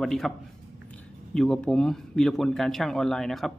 สวัสดีครับ อยู่กับผมวีรพลการช่างออนไลน์นะครับ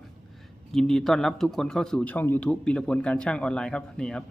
ยินดีต้อนรับทุกคนเข้าสู่ช่อง YouTube วีรพลการช่างออนไลน์ครับนี่ครับ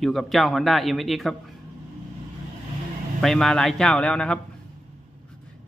อยู่กับเจ้า Honda m s x ครับ ไปมาหลายเจ้าแล้วนะครับ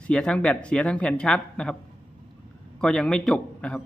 เสียทั้งแบตเสียทั้งแผ่นชาร์จนะครับ ก็ยังไม่จบนะครับ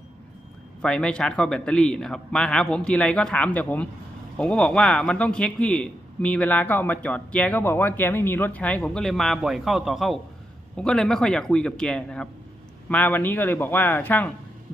ไฟไม่ชาร์จเข้าแบตเตอรี่นะครับ มาหาผมทีไรก็ถามแต่ผม ผมก็บอกว่ามันต้องเช็คพี่มีเวลาก็เอามาจอดแกก็บอกว่าแกไม่มีรถใช้ ผมก็เลยมาบ่อยเข้าต่อเข้า ผมก็เลยไม่ค่อยอยากคุยกับแกนะครับ มาวันนี้ก็เลยบอกว่าช่าง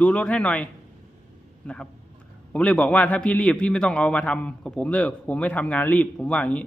ดูรถให้หน่อยนะครับ ผมเลยบอกว่าถ้าพี่รีบพี่ไม่ต้องเอามาทำกับผมเด้อผมไม่ทำงานรีบ ผมว่าอย่างนี้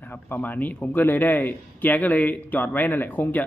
นะครับ ประมาณนี้ผมก็เลยได้ แกก็เลยจอดไว้นั่นแหละ คงจะ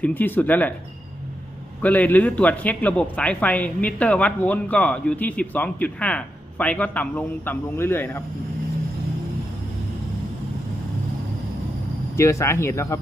ถึงที่สุดแล้วแหละ ก็เลยรื้อตรวจเช็คระบบสายไฟมิเตอร์วัดโวลต์ก็อยู่ที่สิบสองจุดห้าไฟก็ต่ำลงต่ำลงเรื่อยๆนะครับ เจอสาเหตุแล้วครับ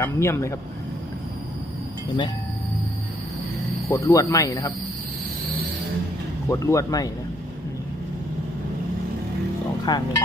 ดำเมี่ยมเลยครับ เห็นไหมขดลวดไหมนะครับขดลวดไหมนะสองข้างเลย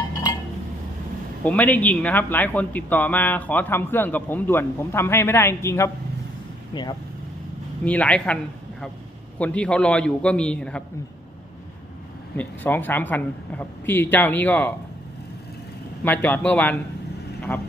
ผมไม่ได้ยิงนะครับ หลายคนติดต่อมาขอทำเครื่องกับผมด่วน ผมทำให้ไม่ได้จริงครับ เนี่ยครับ มีหลายคันนะครับ คนที่เขารออยู่ก็มีนะครับเนี่ยสองสามคันนะครับ พี่เจ้านี้ก็มาจอดเมื่อวันนะครับ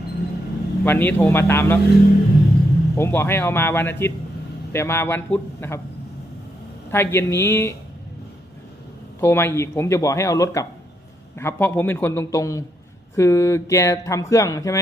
วันนี้โทรมาตามแล้ว ผมบอกให้เอามาวันอาทิตย์ แต่มาวันพุธนะครับ ถ้าเย็นนี้ โทรมาอีก ผมจะบอกให้เอารถกลับนะครับ เพราะผมเป็นคนตรงๆ คือแกทำเครื่องใช่ไหม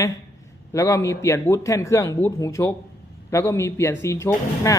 แล้วก็มีเปลี่ยนบูทแท่นเครื่องบูทหูชก แล้วก็มีเปลี่ยนซีนชกหน้า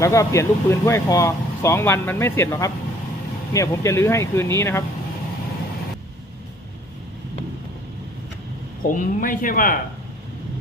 แล้วก็เปลี่ยนลูกปืนถ้วยคอสองวันมันไม่เสร็จหรอกครับ เนี่ยผมจะรื้อให้คืนนี้นะครับ ผมไม่ใช่ว่า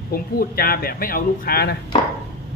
ผมพูดจาแบบไม่เอาลูกค้านะ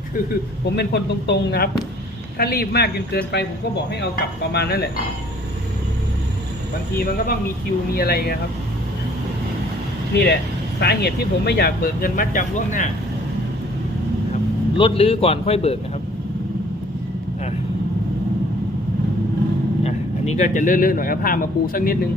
คือผมเป็นคนตรงๆนะครับ ถ้ารีบมากจนเกินไป ผมก็บอกให้เอากลับประมาณนั้นแหละ บางทีมันก็ต้องมีคิวมีอะไรไงครับ นี่แหละ สาเหตุที่ผมไม่อยากเบิกเงินมัดจำล่วงหน้าครับลดลื้อก่อนค่อยเบิกนะครับอะอะอันนี้ก็จะเลื่อนๆหน่อยเอาผ้ามาปูสักนิดนึง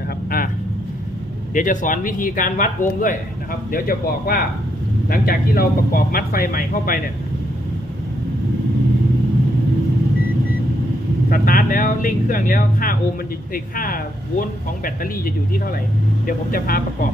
นะครับ อะ เดี๋ยวจะสอนวิธีการวัดโอห์มด้วยนะครับ เดี๋ยวจะบอกว่าหลังจากที่เราประกอบมัดไฟใหม่เข้าไปเนี่ยสตาร์ทแล้วเร่งเครื่องแล้วค่าโอห์มมันจะค่าโวลต์ของแบตเตอรี่จะอยู่ที่เท่าไหร่เดี๋ยวผมจะพาประกอบ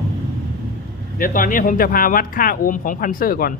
เดี๋ยวตอนนี้ผมจะพาวัดค่าโอห์มของพันเซอร์ก่อน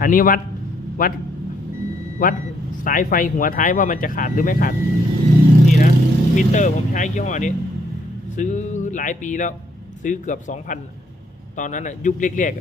อันนี้วัดวัดวัดสายไฟหัวท้ายว่ามันจะขาดหรือไม่ขาด นี่นะมิเตอร์ผมใช้ยี่ห้อนี้ ซื้อหลายปีแล้ว ซื้อเกือบสองพันตอนนั้นอะยุคเล็ก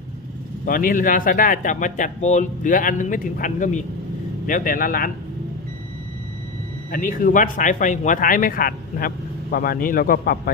ๆตอนนี้ลาซาด้าจับมาจัดโปรเหลืออันนึงไม่ถึงพันก็มี แล้วแต่ละร้าน อันนี้คือวัดสายไฟหัวท้ายไม่ขาดนะครับ ประมาณนี้แล้วก็ปรับไป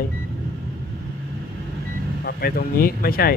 ปรับไปตรงนี้ไม่ใช่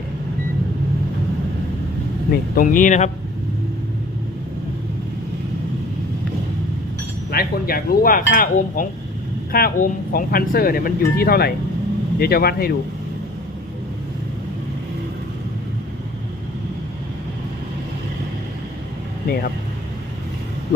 นี่ตรงนี้นะครับหลายคนอยากรู้ว่าค่าโอห์มของ ค่าโอห์มของพันเซอร์เนี่ยมันอยู่ที่เท่าไหร่ เดี๋ยวจะวัดให้ดู นี่ครับ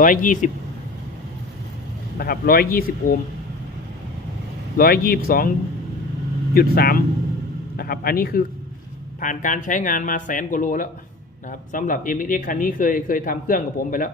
ร้อยยี่สิบนะครับร้อยยี่สิบโอห์มร้อยยี่สิบสองจุดสามนะครับ อันนี้คือผ่านการใช้งานมาแสนกว่าโลแล้วนะครับสำหรับ m x คันนี้เคยเคยทำเครื่องกับผมไปแล้ว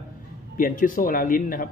เปลี่ยนชุดโซ่ราลิ้นนะครับ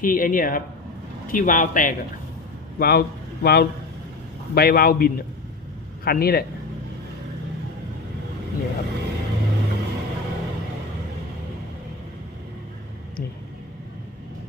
ที่ไอเนี่ยครับ ที่วาล์วแตกอะวาล์ววาล์วใบวาล์วบินอะคันนี้แหละนี่ครับนี่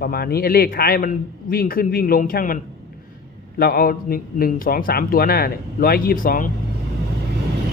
ประมาณนี้ไอ้เลขท้ายมันวิ่งขึ้นวิ่งลงช่างมัน เราเอาหนึ่งสองสามตัวหน้าเนี่ยร้อยยี่สิบสอง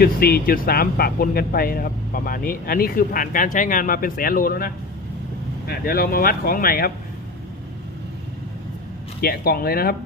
จุดสี่จุดสามปะปนกันไปนะครับ ประมาณนี้ อันนี้คือผ่านการใช้งานมาเป็นแสนโลแล้วนะอะเดี๋ยวเรามาวัดของใหม่ครับ แกะกล่องเลยนะครับ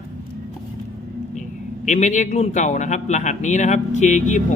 MSX รุ่นเก่านะครับ รหัสนี้นะครับ K26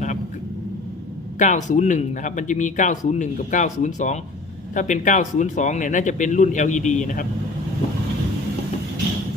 นะครับ 901 นะครับ มันจะมี 901 กับ 902 ถ้าเป็น 902 เนี่ย น่าจะเป็นรุ่น LED นะครับ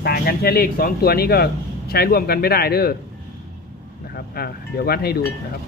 ต่างกันแค่เลข 2 ตัวนี้ก็ใช้ร่วมกันไม่ได้เด้อ นะครับ อ่า เดี๋ยววัดให้ดูนะครับ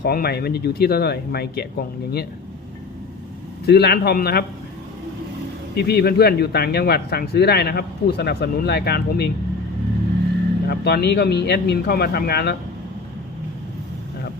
ของใหม่มันจะอยู่ที่เท่าไหร่ ใหม่แกะกล่องอย่างเงี้ย ซื้อร้านทอมนะครับ พี่ๆเพื่อนๆอยู่ต่างจังหวัดสั่งซื้อได้นะครับ ผู้สนับสนุนรายการผมเองนะครับตอนนี้ก็มีแอดมินเข้ามาทำงานแล้วนะครับ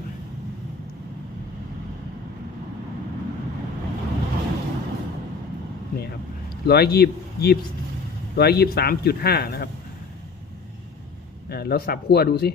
นี่ครับร้อยยี่ยี่ร้อยยี่สามจุดห้านะครับอ่าแล้วสับขั้วดูสิ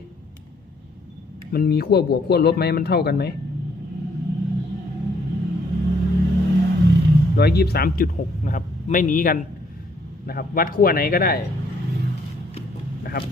มันมีขั้วบวกขั้วลบไหมมันเท่ากันไหม ร้อยยี่สามจุดหกนะครับ ไม่หนีกันนะครับ วัดขั้วไหนก็ได้นะครับ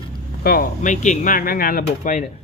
ก็ไม่เก่งมากนะงานระบบไฟเนี่ย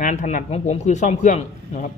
งานถนัดของผมคือซ่อมเครื่องนะครับ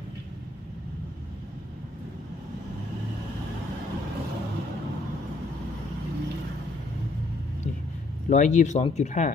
ร้อยยี่สิบสองจุดห้า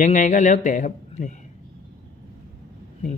ยังไงก็แล้วแต่ครับ นี่ นี่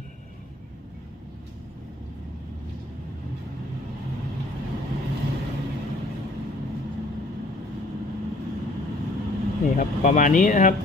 นี่ครับ ประมาณนี้นะครับ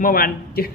เมื่อวานเจอ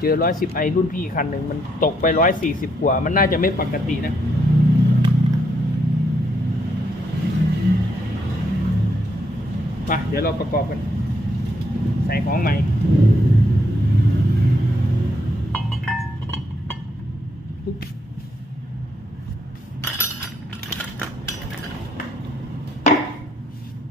เจอร้อยสิบไอรุ่นพี่คันหนึ่งมันตกไปร้อยสี่สิบกว่า มันน่าจะไม่ปกตินะไปเดี๋ยวเราประกอบกัน ใส่ของใหม่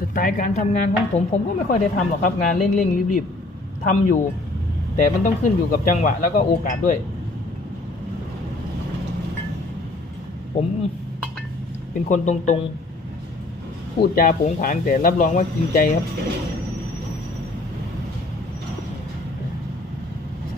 สไตล์การทำงานของผมผมก็ไม่ค่อยได้ทำหรอกครับงานเร่งๆรีบๆทำอยู่ แต่มันต้องขึ้นอยู่กับจังหวะ แล้วก็โอกาสด้วย ผมเป็นคนตรงๆ พูดจาผงผางแต่รับรองว่าจริงใจครับ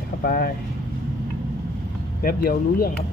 เข้าไปแป๊บเดียวรู้เรื่องครับ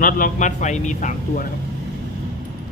น็อตล็อกมัดไฟมีสามตัวนะครับ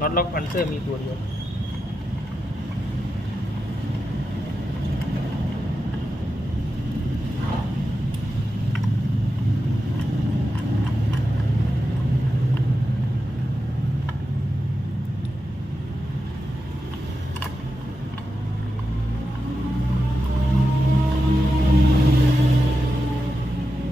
น็อตล็อกพันเซอร์มีตัวเดียว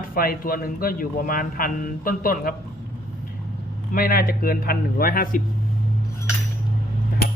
มัดมัดไฟตัวหนึ่งก็อยู่ประมาณพันต้นๆครับ ไม่น่าจะเกินพันหนึ่งร้อยห้าสิบนะครับ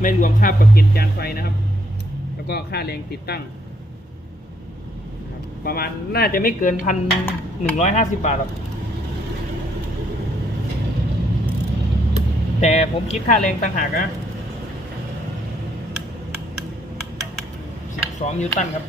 ไม่รวมค่าประกินจานไฟนะครับ แล้วก็ค่าแรงติดตั้ง ประมาณน่าจะไม่เกินพันหนึ่งร้อยห้าสิบบาทหรอกแต่ผมคิดค่าแรงต่างหากนะสิบสองนิวตันครับ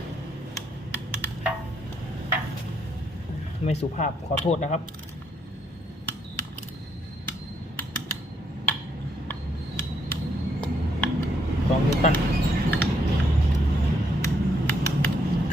ไม่สุภาพขอโทษนะครับ สองนิวตัน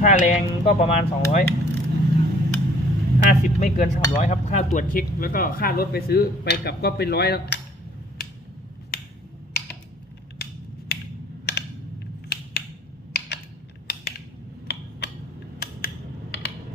ค่าแรงก็ประมาณสองร้อยห้าสิบไม่เกินสามร้อยครับ ค่าตรวจเช็ค แล้วก็ค่ารถไปซื้อไปกลับก็เป็นร้อยแล้ว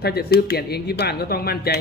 ถ้าจะซื้อเปลี่ยนเองที่บ้านก็ต้องมั่นใจ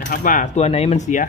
นะครับว่าตัวไหนมันเสีย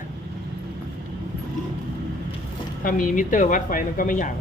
ถ้ามีมิเตอร์วัดไฟมันก็ไม่ยาก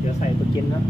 เดี๋ยวใส่ตัวเกนแล้ว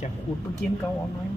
จะขูดตัวเกนเก่าออกหน่อย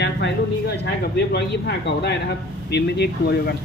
ยานไฟรุ่นนี้ก็ใช้กับเวฟร้อยยี่ห้าเก่าได้นะครับเป็นไม่ใช่ตัวเดียวกัน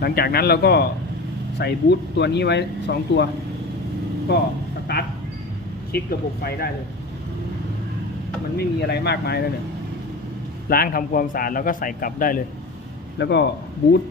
หลังจากนั้นเราก็ใส่บูทตัวนี้ไว้สองตัว ก็สตาร์ทเช็คระบบไฟได้เลย มันไม่มีอะไรมากมายแล้วเนี่ยล้างทำความสะอาดแล้วก็ใส่กลับได้เลย แล้วก็บูท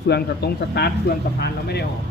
เฟืองสตรงสตาร์ทเฟืองสะพานเราไม่ได้ออก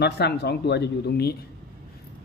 น็อตสั้นสองตัวจะอยู่ตรงนี้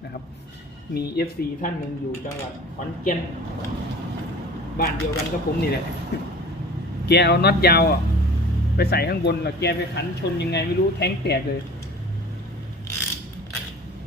นะครับ มี FC ท่านหนึ่งอยู่จังหวัดขอนแก่นบ้านเดียวกันกับผมนี่แหละ แกเอาน็อตยาวอะไปใส่ข้างบนแล้วแกไปขันชนยังไงไม่รู้แท้งแตกเลย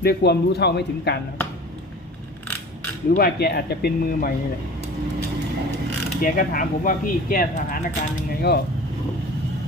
ด้วยความรู้เท่าไม่ถึงการนะหรือว่าแกอาจจะเป็นมือใหม่นี่แหละแกก็ถามผมว่าพี่แก้สถานการณ์ยังไงก็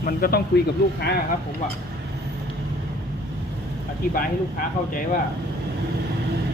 มันก็ต้องคุยกับลูกค้าครับ ผมว่า ธิบายให้ลูกค้าเข้าใจว่า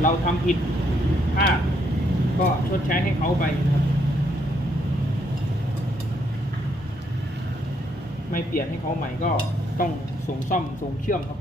เราทำผิดพลาดก็ชดใช้ให้เขาไปนะครับ ไม่เปลี่ยนให้เขาใหม่ก็ต้องส่งซ่อมส่งเชื่อมครับ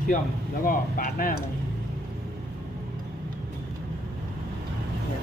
เชื่อมแล้วก็ปาดหน้าม่เนี่ย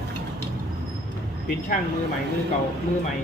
เป็นช่างมือใหม่มือเก่ามือใหม่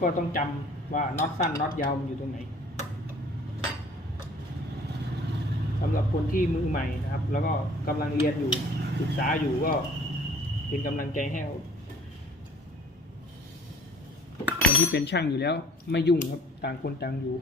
ก็ต้องจำว่าน็อตสั้นน็อตยาวมันอยู่ตรงไหน สำหรับคนที่มือใหม่นะครับ แล้วก็กำลังเรียนอยู่ศึกษาอยู่ก็เป็นกำลังใจให้คนที่เป็นช่างอยู่แล้ว ไม่ยุ่งครับต่างคนต่างอยู่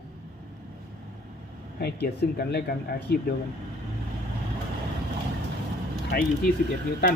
ให้เกียรติซึ่งกันและกันอาชีพเดียวกันไขอยู่ที่ 11 นิวตัน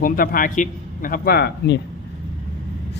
ยวผมจะพาคลิกนะครับว่านี่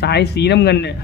สายสีน้ำเงินเนี่ย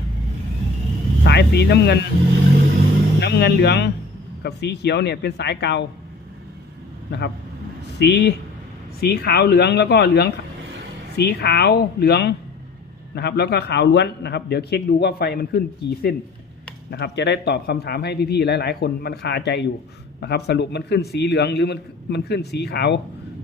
สายสีน้ำเงิน น้ำเงินเหลืองกับสีเขียวเนี่ยเป็นสายเกานะครับ สีสีขาวเหลืองแล้วก็เหลือง สีขาวเหลืองนะครับ แล้วก็ขาวล้วนนะครับ เดี๋ยวเช็คดูว่าไฟมันขึ้นกี่เส้นนะครับ จะได้ตอบคำถามให้พี่ๆหลาย ๆ คนมันคาใจอยู่นะครับ สรุปมันขึ้นสีเหลืองหรือมันมันขึ้นสีขาว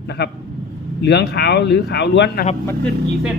นะครับ เหลืองขาวหรือขาวล้วนนะครับ มันขึ้นกี่เส้น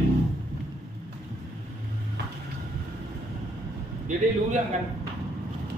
เดี๋ยวได้รู้เรื่องกัน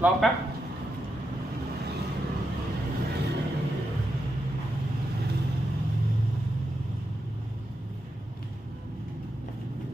รอแป๊บ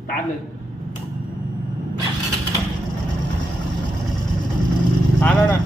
ตามเลยตามแล้วนะ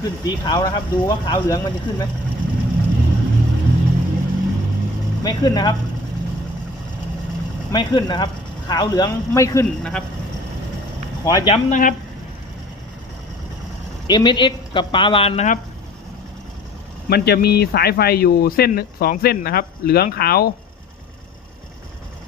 ขึ้น สีขาวนะครับ ดูว่าขาวเหลืองมันจะขึ้นไหมไม่ขึ้นนะครับ ไม่ขึ้นนะครับ ขาวเหลืองไม่ขึ้นนะครับ ขอย้ำนะครับ MSX กับปาวานนะครับ มันจะมีสายไฟอยู่เส้นสองเส้นนะครับ เหลืองขาว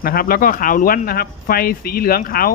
นะครับ แล้วก็ขาวล้วนนะครับ ไฟสีเหลืองขาว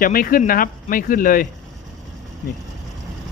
จะไม่ขึ้นนะครับ ไม่ขึ้นเลยนี่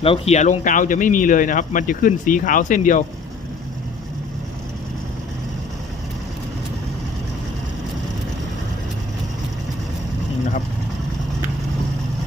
เราเขี่ยลงกาวจะไม่มีเลยนะครับ มันจะขึ้นสีขาวเส้นเดียว นี่นะครับ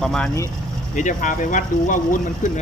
ประมาณนี้ เดี๋ยวจะพาไปวัดดูว่าวูนมันขึ้นไหม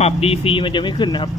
ปรับ DC มันจะไม่ขึ้นนะครับ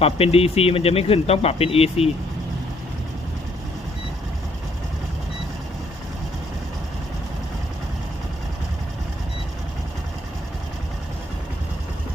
ปรับเป็น DC มันจะไม่ขึ้น ต้องปรับเป็น AC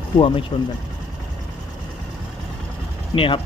ขั้วไม่ชนกัน เนี่ยครับ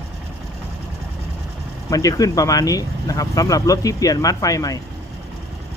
มันจะขึ้นประมาณนี้นะครับสำหรับรถที่เปลี่ยนมัดไฟใหม่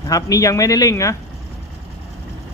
นะครับ นี่ยังไม่ได้เร่งนะ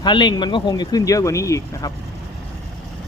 ถ้าเร่งมันก็คงจะขึ้นเยอะกว่านี้อีกนะครับ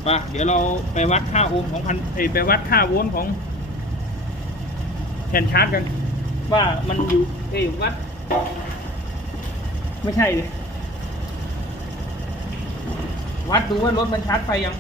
มาเดี๋ยวเราไปวัดค่าโอห์มของพันเอ้ยไปวัดค่าโวลต์ของแผ่นชาร์จกัน ว่ามันอยู่เอ้ยวัด ไม่ใช่เลยวัดดูว่ารถมันชาร์จไฟยัง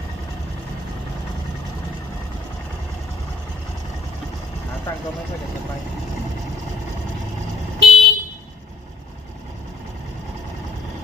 ขาตั้งก็ไม่ค่อยจะสบาย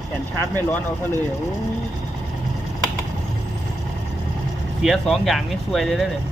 แผ่นชาร์จไม่ร้อนเอาซะเลยโอ้ เสียสองอย่างนี่ซวยเลยได้เลย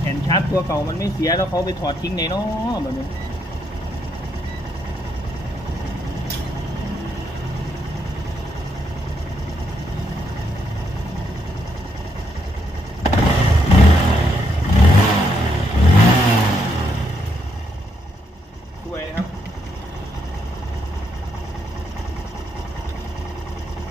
แผ่นชาร์จตัวเก่ามันไม่เสียแล้วเขาไปถอดทิ้งในนอแบบนี้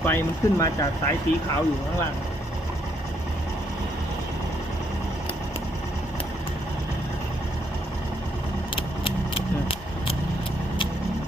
ไฟมันขึ้นมาจากสายสีขาวอยู่ข้างล่าง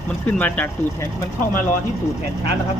มันขึ้นมาจากตูดแทนมันเข้ามารอที่ตูดแทนชาร์จแล้วครับ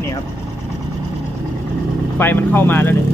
เนี่ยครับ ไฟมันเข้ามาแล้วเนี่ย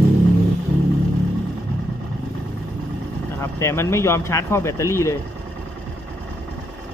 นะครับ แต่มันไม่ยอมชาร์จเข้าแบตเตอรี่เลย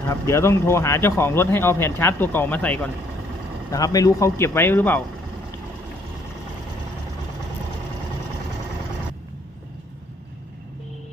นะครับ เดี๋ยวต้องโทรหาเจ้าของรถให้เอาแผ่นชาร์จตัวเก่ามาใส่ก่อนนะครับ ไม่รู้เขาเก็บไว้หรือเปล่า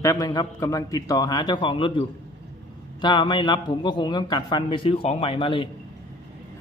แป๊บหนึ่งครับกำลังติดต่อหาเจ้าของรถอยู่ ถ้าไม่รับผมก็คงต้องกัดฟันไปซื้อของใหม่มาเลย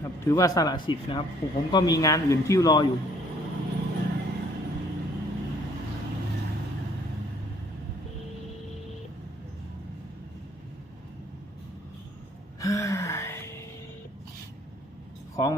ครับ ถือว่าสละสิทธิ์นะครับ ผมก็มีงานอื่นที่รออยู่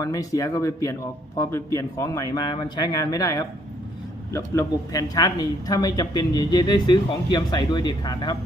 มันไม่เสียก็ไปเปลี่ยนออก พอไปเปลี่ยนของใหม่มา มันใช้งานไม่ได้ครับ ระระบบแผ่นชาร์จนี่ถ้าไม่จำเป็นอย่าจะได้ซื้อของเทียมใส่โดยเด็ดขาดนะครับ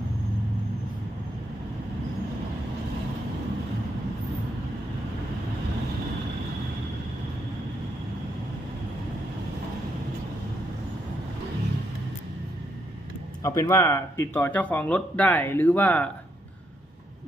เอาเป็นว่าติดต่อเจ้าของรถได้หรือว่า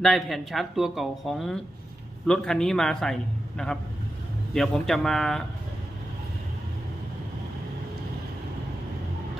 ได้แผ่นชาร์จตัวเก่าของรถคันนี้มาใส่นะครับ เดี๋ยวผมจะมา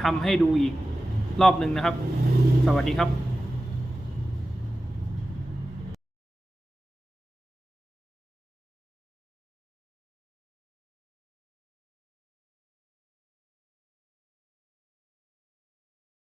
ทำให้ดูอีกรอบหนึ่งนะครับ สวัสดีครับ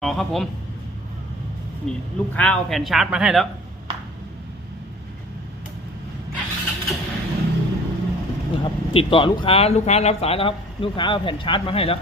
ต่อครับผม นี่ลูกค้าเอาแผ่นชาร์จมาให้แล้ว นะครับ ติดต่อลูกค้าลูกค้ารับสายแล้วครับ ลูกค้าเอาแผ่นชาร์จมาให้แล้ว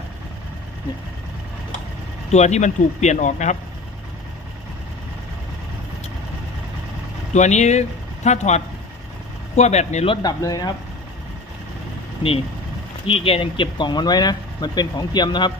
นี่ตัวที่มันถูกเปลี่ยนออกนะครับ ตัวนี้ถ้าถอดขั้วแบตเนี่ยรถดับเลยนะครับ นี่พี่แกยังเก็บกล่องมันไว้นะ มันเป็นของเทียมนะครับ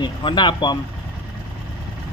นี่ Honda ปอม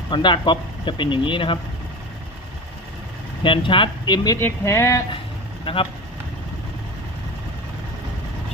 Honda ก๊อปจะเป็นอย่างนี้นะครับ แผ่นชาร์จ MSX แท้นะครับ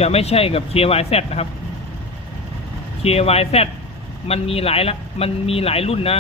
จะไม่ใช่กับ KYZ นะครับ KYZ มันมีหลายละมันมีหลายรุ่นนะ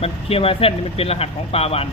มัน KYZ นี่มันเป็นรหัสของปาวาน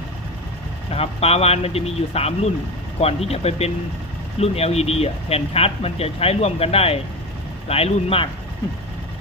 นะครับปาวานมันจะมีอยู่สามรุ่น ก่อนที่จะไปเป็นรุ่น LED อะแผ่นชาร์จมันจะใช้ร่วมกันได้หลายรุ่นมาก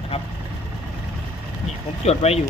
นะครับ นี่ผมจดไว้อยู่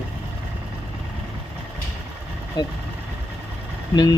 หกหนึ่ง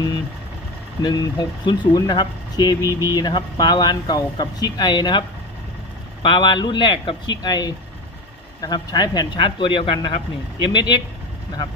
หนึ่งหกศูนย์ศูนย์นะครับ KBB นะครับปลาวานเก่ากับชิกไอนะครับปลาวานรุ่นแรกกับชิกไอนะครับใช้แผ่นชาร์จตัวเดียวกันนะครับนี่ MSX นะครับ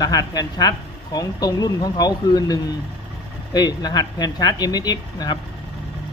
รหัสแผ่นชาร์จของตรงรุ่นของเขาคือหนึ่งเอ้ยรหัสแผ่นชาร์จ MSX นะครับ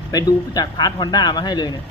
ไปดูจากพาร์ทฮอนด้ามาให้เลยเนี่ย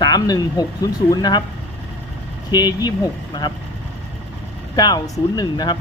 สามหนึ่งหกศูนย์ศูนย์นะครับ K ยี่หกนะครับเก้าศูนย์หนึ่งนะครับ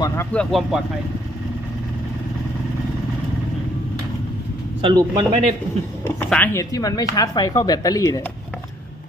ก่อนครับ เพื่อความปลอดภัย สรุปมันไม่ได้สาเหตุที่มันไม่ชาร์จไฟเข้าแบตเตอรี่เนี่ย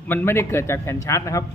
มันไม่ได้เกิดจากแผ่นชาร์จนะครับ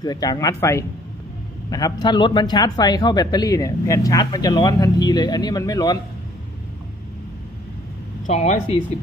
เกิดจากมัดไฟนะครับ ถ้ารถมันชาร์จไฟเข้าแบตเตอรี่เนี่ยแผ่นชาร์จมันจะร้อนทันทีเลย อันนี้มันไม่ร้อนสองร้อยสี่สิบ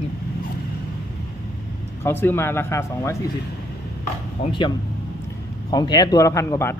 เขาซื้อมาราคาสองร้อยสี่สิบของเทียม ของแท้ตัวละพันกว่าบาท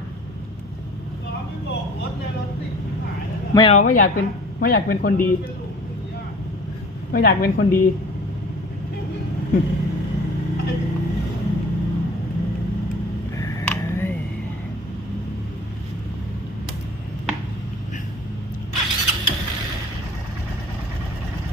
ไม่เอาไม่อยากเป็นไม่อยากเป็นคนดี ไม่อยากเป็นคนดี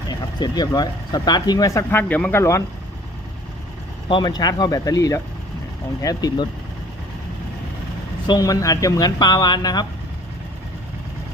นี่ครับ เสร็จเรียบร้อย สตาร์ททิ้งไว้สักพักเดี๋ยวมันก็ร้อนพราะมันชาร์จเข้าแบตเตอรี่แล้ว ของแท้ติดรถ ทรงมันอาจจะเหมือนปลาวานนะครับ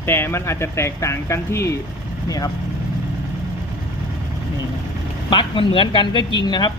แต่มันอาจจะแตกต่างกันที่นี่ครับนี่ปลั๊กมันเหมือนกันก็จริงนะครับ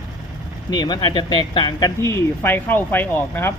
นี่มันอาจจะแตกต่างกันที่ไฟเข้าไฟออกนะครับ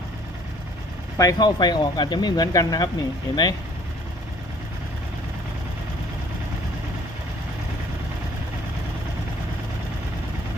ไฟเข้าไฟออกอาจจะไม่เหมือนกันนะครับ นี่เห็นไหม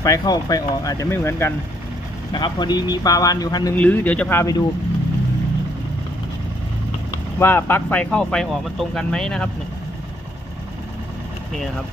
ไฟเข้าไฟออกอาจจะไม่เหมือนกันนะครับ พอดีมีปลาวานอยู่คันหนึ่งหรือเดี๋ยวจะพาไปดู ว่าปลั๊กไฟเข้าไฟออกมันตรงกันไหมนะครับเนี่ยนี่นะครับ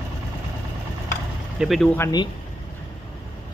เดี๋ยวไปดูคันนี้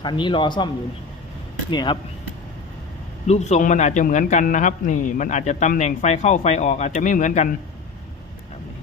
คันนี้รอซ่อมอยู่นี่นี่ครับ รูปทรงมันอาจจะเหมือนกันนะครับ นี่ มันอาจจะตำแหน่งไฟเข้าไฟออกอาจจะไม่เหมือนกัน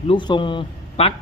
รูปทรงปลั๊ก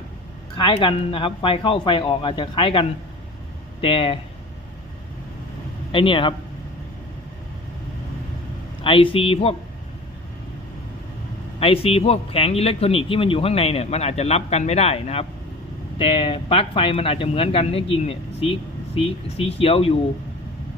คล้ายกันนะครับ ไฟเข้าไฟออกอาจจะคล้ายกัน แต่ไอเนี่ยครับ IC พวก IC พวกแผงอิเล็กทรอนิกส์ที่มันอยู่ข้างในเนี่ยมันอาจจะรับกันไม่ได้นะครับ แต่ปลั๊กไฟมันอาจจะเหมือนกันนี่จริงเนี่ยสีสีสีเขียวอยู่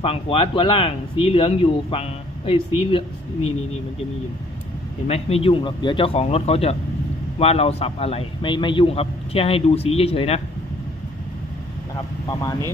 ฝั่งขวาตัวล่าง สีเหลืองอยู่ฝั่งเอ้ยสีเหลืองนี่นี่นี่มันจะมีอยู่เห็นไหมไม่ยุ่งหรอกเดี๋ยวเจ้าของรถเขาจะว่าเราสับอะไร ไม่ไม่ยุ่งครับแค่ให้ดูสีเฉยๆนะนะครับ ประมาณนี้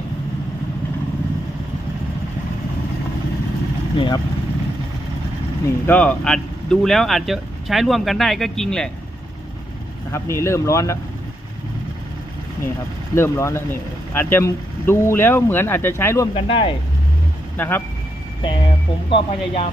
นี่ครับนี่ก็อาจดูแล้วอาจจะ ใช้ร่วมกันได้ก็จริงแหละนะครับ นี่เริ่มร้อนแล้วนี่ครับ เริ่มร้อนแล้วนี่อาจจะดูแล้วเหมือนอาจจะใช้ร่วมกันได้นะครับ แต่ผมก็พยายาม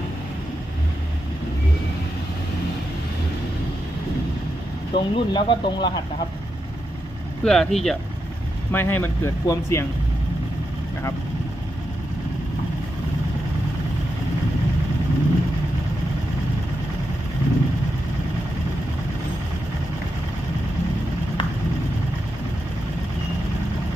ตรงรุ่นแล้วก็ตรงรหัสนะครับ เพื่อที่จะไม่ให้มันเกิดความเสี่ยงนะครับ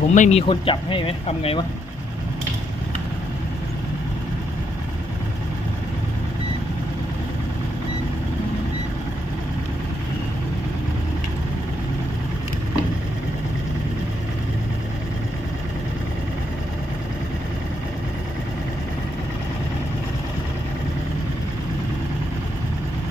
ผมไม่มีคนจับให้ไหมทำไงวะ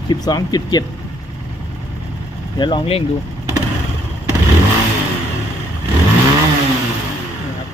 สิบสองจุดเจ็ดเดี๋ยวลองเร่งดู นี่ครับ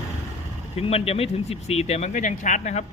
ถึงมันจะไม่ถึงสิบสี่แต่มันก็ยังชาร์จนะครับ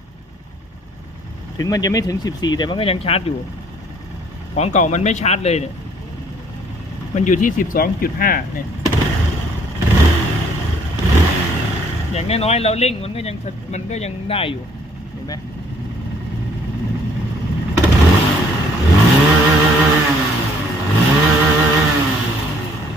ถึงมันจะไม่ถึงสิบสี่แต่มันก็ยังชาร์จอยู่ ของเก่ามันไม่ชาร์จเลยเนี่ย มันอยู่ที่สิบสองจุดห้าเนี่ย อย่างน้อยๆเราเร่งมันก็ยังมันก็ยังได้อยู่ เห็นไหม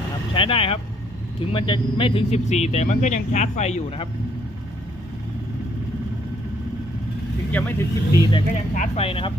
ครับใช้ได้ครับ ถึงมันจะไม่ถึง 14 แต่มันก็ยังชาร์จไฟอยู่นะครับ ถึงจะไม่ถึง 14 แต่ก็ยังชาร์จไฟนะครับ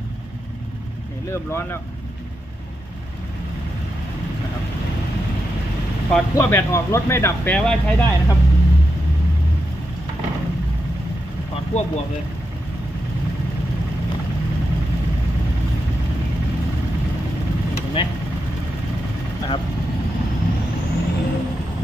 เริ่มร้อนแล้วนะครับถอดขั้วแบตออกรถไม่ดับแปลว่าใช้ได้นะครับถอดขั้วบวกเลยเห็นไหมนะครับ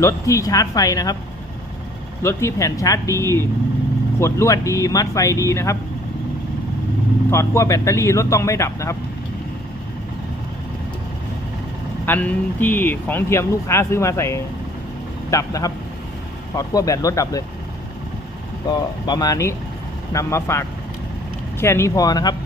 รถที่ชาร์จไฟนะครับรถที่แผ่นชาร์จดี ขดลวดดี มัดไฟดีนะครับ ถอดขั้วแบตเตอรี่รถต้องไม่ดับนะครับ อันที่ของเทียมลูกค้าซื้อมาใส่ดับนะครับ ถอดขั้วแบตรถดับเลย ก็ประมาณนี้นำมาฝากแค่นี้พอนะครับ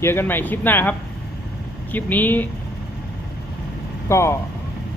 เจอกันใหม่คลิปหน้าครับ คลิปนี้ ก็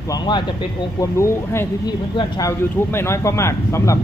หวังว่าจะเป็นองค์ความรู้ให้พี่ๆเพื่อนๆชาว YouTube ไม่น้อยก็มากสำหรับ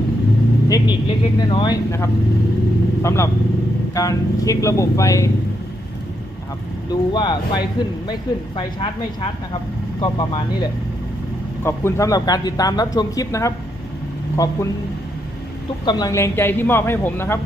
เทคนิคเล็กๆน้อยๆนะครับสำหรับ การเช็คระบบไฟนะครับดูว่าไฟขึ้นไม่ขึ้นไฟชาร์จไม่ชาร์จนะครับ ก็ประมาณนี้แหละ ขอบคุณสำหรับการติดตามรับชมคลิปนะครับ ขอบคุณทุกกำลังแรงใจที่มอบให้ผมนะครับ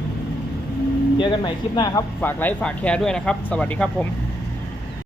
เจอกันใหม่คลิปหน้าครับ ฝากไลค์ฝากแชร์ด้วยนะครับ สวัสดีครับผม